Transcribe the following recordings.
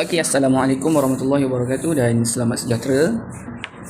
Okey, Assalamualaikum warahmatullahi wabarakatuh dan selamat sejahtera.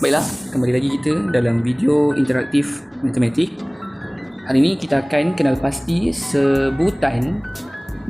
Baiklah, kembali lagi kita dalam video interaktif matematik. Hari ini kita akan kenal pasti sebutan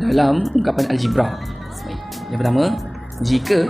dalam ungkapan algebra. Yang pertama, jika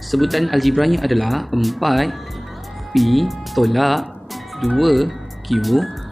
sebutan algebranya adalah 4P tolak 2Q,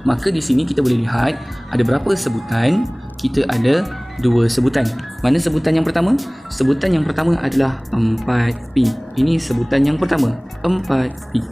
maka di sini kita boleh lihat ada berapa sebutan kita ada dua sebutan. Mana sebutan yang pertama? Sebutan yang pertama adalah 4P. Ini sebutan yang pertama, 4P.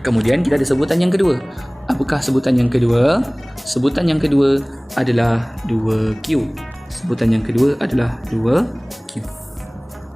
Kemudian kita ada sebutan yang kedua. Apakah sebutan yang kedua? Sebutan yang kedua adalah 2Q. Sebutan yang kedua adalah 2Q.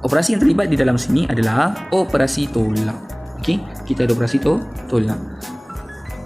Operasi yang terlibat di dalam sini adalah operasi tolak. Okey, kita ada operasi to tolak.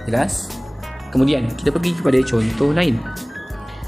Jelas? Kemudian kita pergi kepada contoh lain.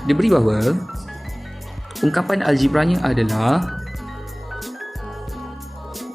Diberi bahawa ungkapan algebranya adalah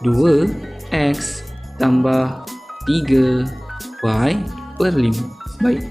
2x tambah 3y per 5. Baik.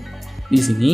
Di sini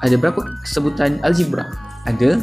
ada berapa sebutan algebra? Ada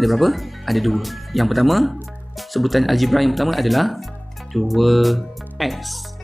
ada berapa? Ada dua. Yang pertama, sebutan algebra yang pertama adalah 2x.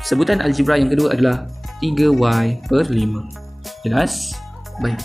Sebutan algebra yang kedua adalah 3y per 5. Jelas? Baik.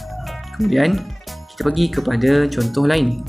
Kemudian kita pergi kepada contoh lain.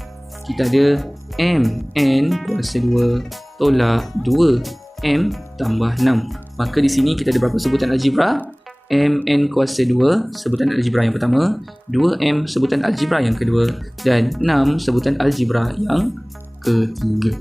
Kita ada mn kuasa 2 tolak 2m tambah 6. Maka di sini kita ada berapa sebutan algebra? mn kuasa 2 sebutan algebra yang pertama, 2m sebutan algebra yang kedua dan 6 sebutan algebra yang ketiga.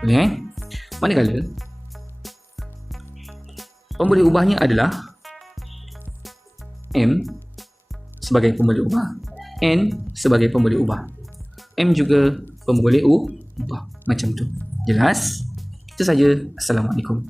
Boleh eh? Manakala pemboleh ubahnya adalah m sebagai pemboleh ubah, n sebagai pemboleh ubah. M juga pemboleh ubah macam tu. Jelas? Itu saja. Assalamualaikum.